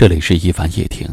这里是一凡夜听，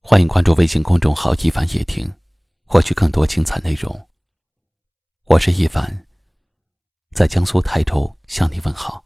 欢迎关注微信公众号“一凡夜听”，获取更多精彩内容。我是一凡，在江苏泰州向你问好。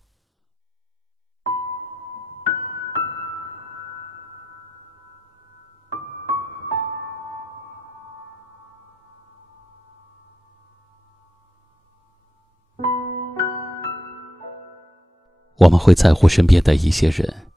我们会在乎身边的一些人。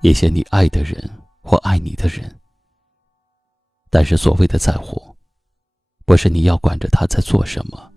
一些你爱的人或爱你的人，但是所谓的在乎，不是你要管着他在做什么，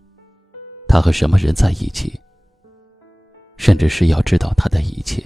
他和什么人在一起，甚至是要知道他的一切。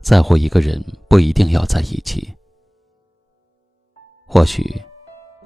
在乎一个人不一定要在一起，或许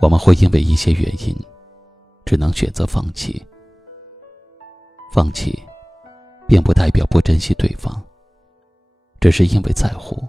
我们会因为一些原因，只能选择放弃。放弃，并不代表不珍惜对方。只是因为在乎，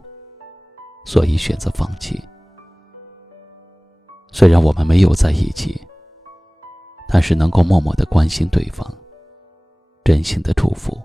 所以选择放弃。虽然我们没有在一起，但是能够默默的关心对方，真心的祝福，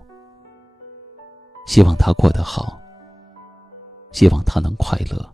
希望他过得好，希望他能快乐，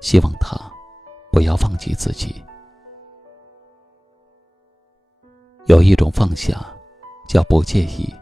希望他不要忘记自己。有一种放下，叫不介意；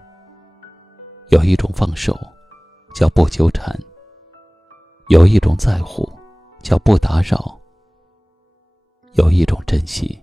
有一种放手。叫不纠缠，有一种在乎，叫不打扰；有一种珍惜，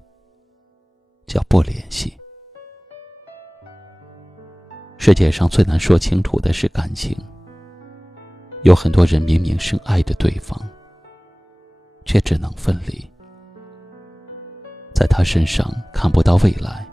叫不联系。世界上最难说清楚的是感情。有很多人明明深爱着对方，却只能分离，在他身上看不到未来，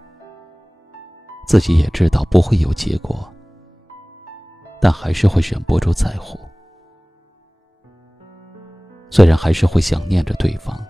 自己也知道不会有结果。但还是会忍不住在乎，虽然还是会想念着对方，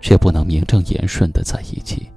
却不能名正言顺的在一起。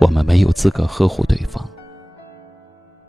我们没有资格呵护对方，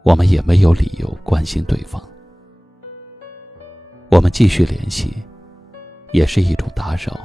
我们也没有理由关心对方。我们继续联系，也是一种打扰；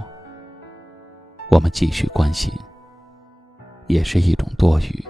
我们继续关心，也是一种多余。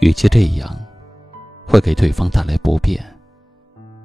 与其这样，会给对方带来不便，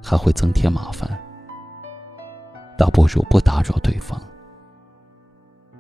还会增添麻烦，倒不如不打扰对方，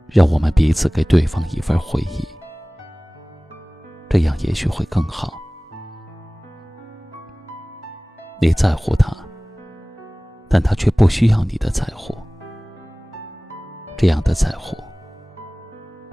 让我们彼此给对方一份回忆，这样也许会更好。你在乎他，但他却不需要你的在乎，这样的在乎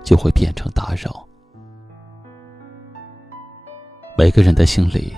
就会变成打扰。每个人的心里，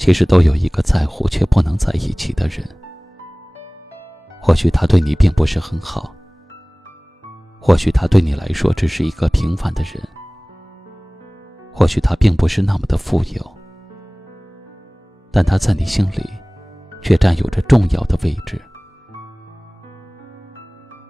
其实都有一个在乎却不能在一起的人。或许他对你并不是很好，或许他对你来说只是一个平凡的人，或许他并不是那么的富有，但他在你心里，却占有着重要的位置。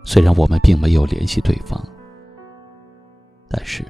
虽然我们并没有联系对方，但是，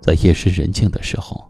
在夜深人静的时候。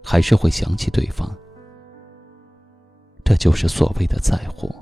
还是会想起对方，这就是所谓的在乎，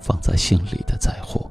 放在心里的在乎。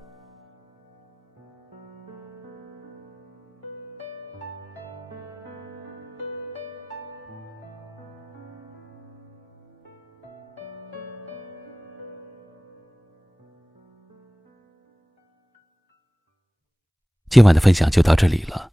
今晚的分享就到这里了，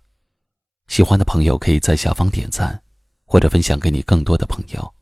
喜欢的朋友可以在下方点赞。或者分享给你更多的朋友，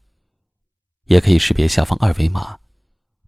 也可以识别下方二维码，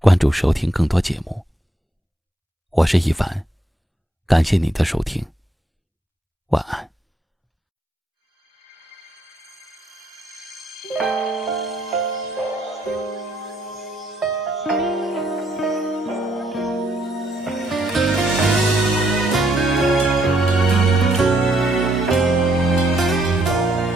关注收听更多节目。我是一凡，感谢您的收听，晚安。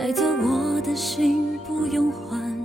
带走我的心，不用还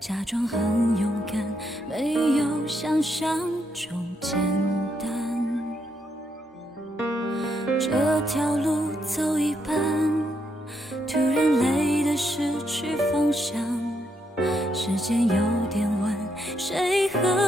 假装很勇敢，没有想象中简单。这条路走一半，突然累得失去方向。时间有点晚，谁和？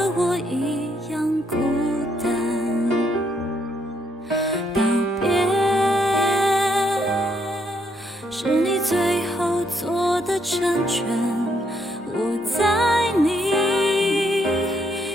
成全我在你。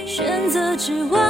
选择之外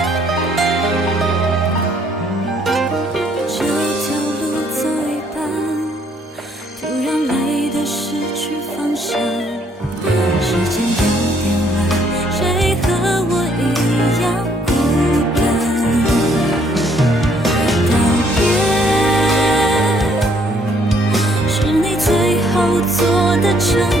成城。